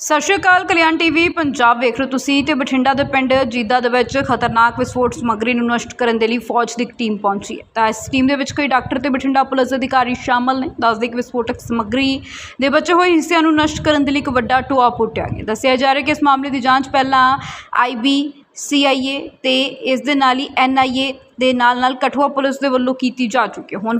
ਸਤਿ ਸ਼੍ਰੀ ਅਕਾਲ, ਕਲਿਆਣ ਟੀਵੀ, ਪੰਜਾਬ ਵੇਖ ਰਹੇ ਤੁਸੀਂ ਤੇ ਬਠਿੰਡਾ ਦੇ ਪਿੰਡ ਜੀਦਾ ਦੇ ਵਿੱਚ ਖਤਰਨਾਕ ਵਿਸਫੋਟ ਸਮੱਗਰੀ ਨੂੰ ਨਸ਼ਟ ਕਰਨ ਦੇ ਲਈ ਫੌਜ ਦੀ ਇੱਕ ਟੀਮ ਪਹੁੰਚੀ ਹੈ। ਤਾਂ ਇਸ ਟੀਮ ਦੇ ਵਿੱਚ ਕਈ ਡਾਕਟਰ ਤੇ ਬਠਿੰਡਾ ਪੁਲਿਸ ਅਧਿਕਾਰੀ ਸ਼ਾਮਲ ਨੇ। ਦੱਸਦੇ ਕਿ ਵਿਸਫੋਟਕ ਸਮੱਗਰੀ ਦੇ ਬਚੇ ਹੋਏ ਹਿੱਸਿਆਂ ਨੂੰ ਨਸ਼ਟ ਕਰਨ ਦੇ ਲਈ ਇੱਕ ਵੱਡਾ ਟੋਆ ਪੁੱਟਿਆ ਗਿਆ। ਦੱਸਿਆ ਜਾ ਰਿਹਾ ਕਿ ਇਸ ਮਾਮਲੇ ਦੀ ਜਾਂਚ ਪਹਿਲਾਂ ਆਈਬੀ ਸੀ ਆਈ ਏ ਅਤੇ ਇਸ ਦੇ ਨਾਲ ਹੀ ਐਨ ਆਈ ਏ ਦੇ ਨਾਲ ਨਾਲ ਕਠੂਆ ਪੁਲਿਸ ਦੇ ਵੱਲੋਂ ਕੀਤੀ ਜਾ ਚੁੱਕੀ ਹੈ। ਹੁਣ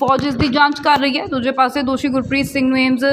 ਫੌਜ ਇਸ ਦੀ ਜਾਂਚ ਕਰ ਰਹੀ ਹੈ। ਦੂਜੇ ਪਾਸੇ ਦੋਸ਼ੀ ਗੁਰਪ੍ਰੀਤ ਸਿੰਘ ਨੂੰ ਏਮਜ਼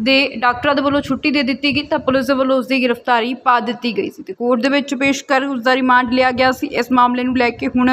ਦੇ ਡਾਕਟਰਾਂ ਦੇ ਵੱਲੋਂ ਛੁੱਟੀ ਦੇ ਦਿੱਤੀ ਗਈ ਤਾਂ ਪੁਲਿਸ ਦੇ ਵੱਲੋਂ ਉਸ ਦੀ ਗ੍ਰਿਫਤਾਰੀ ਪਾ ਦਿੱਤੀ ਗਈ ਸੀ ਤੇ ਕੋਰਟ ਦੇ ਵਿੱਚ ਪੇਸ਼ ਕਰ ਉਸ ਦਾ ਰਿਮਾਂਡ ਲਿਆ ਗਿਆ ਸੀ। ਇਸ ਮਾਮਲੇ ਨੂੰ ਲੈ ਕੇ ਹੁਣ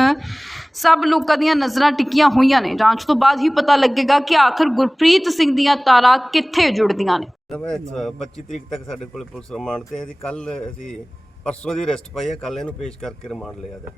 ਸਭ ਲੋਕਾਂ ਦੀਆਂ ਨਜ਼ਰਾਂ ਟਿਕੀਆਂ ਹੋਈਆਂ ਨੇ। ਜਾਂਚ ਤੋਂ ਬਾਅਦ ਹੀ ਪਤਾ ਲੱਗੇਗਾ ਕਿ ਆਖਰ ਗੁਰਪ੍ਰੀਤ ਸਿੰਘ ਦੀਆਂ ਤਾਰਾਂ ਕਿੱਥੇ ਜੁੜਦੀਆਂ ਨੇ। 25 ਤਰੀਕ ਤੱਕ ਸਾਡੇ ਕੋਲ ਪੁਲਿਸ ਰਿਮਾਂਡ ਤੇ ਹੈ ਜੀ। ਕੱਲ ਅਸੀਂ ਪਰਸੋਂ ਦੀ ਅਰੈਸਟ ਪਾਈ ਹੈ ਕੱਲ ਇਹਨੂੰ ਪੇਸ਼ ਕਰਕੇ ਰਿਮਾਂਡ ਲਿਆ ਦਾ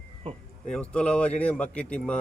ਤੇ ਉਸ ਤੋਂ ਇਲਾਵਾ ਜਿਹੜੀਆਂ ਬਾਕੀ ਟੀਮਾਂ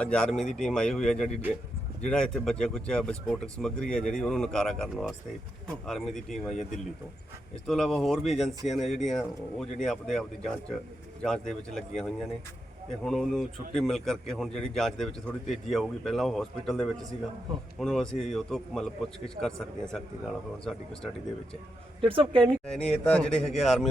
ਅੱਜ ਆਰਮੀ ਦੀ ਟੀਮ ਆਈ ਹੋਈ ਹੈ ਜਿਹੜੀ ਜਿਹੜਾ ਇੱਥੇ ਬੱਚੇ ਕੁਚਿਆ ਵਿਸਫੋਟਕ ਸਮੱਗਰੀ ਹੈ ਜਿਹੜੀ ਉਹਨੂੰ ਨਕਾਰਾ ਕਰਨ ਵਾਸਤੇ ਆਰਮੀ ਦੀ ਟੀਮ ਆਈ ਹੈ ਦਿੱਲੀ ਤੋਂ। ਇਸ ਤੋਂ ਇਲਾਵਾ ਹੋਰ ਵੀ ਏਜੰਸੀਆਂ ਨੇ ਜਿਹੜੀਆਂ ਉਹ ਜਿਹੜੀਆਂ ਆਪਦੇ ਆਪ ਦੀ ਜਾਂਚ ਜਾਂਚ ਦੇ ਵਿੱਚ ਲੱਗੀਆਂ ਹੋਈਆਂ ਨੇ। ਤੇ ਹੁਣ ਉਹਨੂੰ ਛੁੱਟੀ ਮਿਲ ਕਰਕੇ ਹੁਣ ਜਿਹੜੀ ਜਾਂਚ ਦੇ ਵਿੱਚ ਥੋੜੀ ਤੇਜ਼ੀ ਆਊਗੀ ਪਹਿਲਾਂ ਉਹ ਹਸਪੀਟਲ ਦੇ ਵਿੱਚ ਸੀਗਾ। ਹੁਣ ਅਸੀਂ ਉਹ ਤੋਂ ਮਤਲਬ ਪੁੱਛਗਿੱਛ ਕਰ ਸਕਦੇ ਹਾਂ ਸਖਤੀ ਨਾਲ ਹੁਣ ਸਾਡੀ ਕਸਟਡੀ ਦੇ ਵਿੱਚ। ਹੈ ਡਾਕਟਰ ਸਾਹਿਬ ਕੈਮੀ ਨਹੀਂ ਇਹ ਤਾਂ ਜਿਹੜੇ ਹੈਗੇ ਆਰਮੀ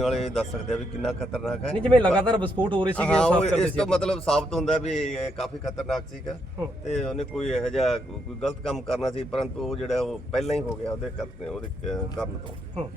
ਵਾਲੇ ਦੱਸ ਸਕਦੇ ਆ ਵੀ ਕਿੰਨਾ ਖਤਰਨਾਕ ਹੈ। ਨਹੀਂ ਜਿਵੇਂ ਲਗਾਤਾਰ ਵਿਸਫੋਟ ਹੋ ਰਹੇ ਸੀਗੇ ਸਾਫ਼ ਕਰਦੇ ਇਸ ਤੋਂ ਮਤਲਬ ਸਾਬਤ ਹੁੰਦਾ ਵੀ ਇਹ ਕਾਫੀ ਖਤਰਨਾਕ ਸੀਗਾ। ਤੇ ਉਹਨੇ ਕੋਈ ਇਹੋ ਜਿਹਾ ਕੋਈ ਗਲਤ ਕੰਮ ਕਰਨਾ ਸੀ ਪਰੰਤੂ ਉਹ ਜਿਹੜਾ ਉਹ ਪਹਿਲਾਂ ਹੀ ਹੋ ਗਿਆ ਉਹਦੇ ਕਰ- ਉਹਦੇ ਕਾਰਨ ਤੋਂ।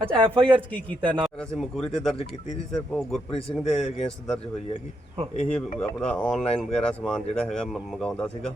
ਅੱਛਾ ਐਫ ਆਈ ਆਰ ਕੀ ਕੀਤਾ ਨਾ? ਅਸੀਂ ਮਕੂਰੀ ਤੇ ਦਰਜ ਕੀਤੀ ਸੀ ਸਿਰਫ ਉਹ ਗੁਰਪ੍ਰੀਤ ਸਿੰਘ ਦੇ ਅਗੇਂਸਟ ਦਰਜ ਹੋਈ ਹੈਗੀ। ਇਹ ਆਪਣਾ ਆਨਲਾਈਨ ਵਗੈਰਾ ਸਮਾਨ ਜਿਹੜਾ ਹੈਗਾ ਮ- ਮੰਗਾਉਂਦਾ ਸੀਗਾ।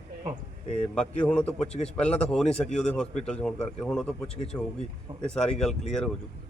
ਤੇ ਬਾਕੀ ਹੁਣ ਉਹ ਤੋਂ ਪੁੱਛਗਿੱਛ ਪਹਿਲਾਂ ਤਾਂ ਹੋ ਨਹੀਂ ਸਕੀ ਉਹਦੇ ਹਸਪੀਟਲ 'ਚ ਹੋਣ ਕਰਕੇ ਹੁਣ ਉਹ ਤੋਂ ਪੁੱਛਗਿੱਛ ਹੋਊਗੀ ਤੇ ਸਾਰੀ ਗੱਲ ਕਲੀਅਰ ਹੋ ਜੂਗੀ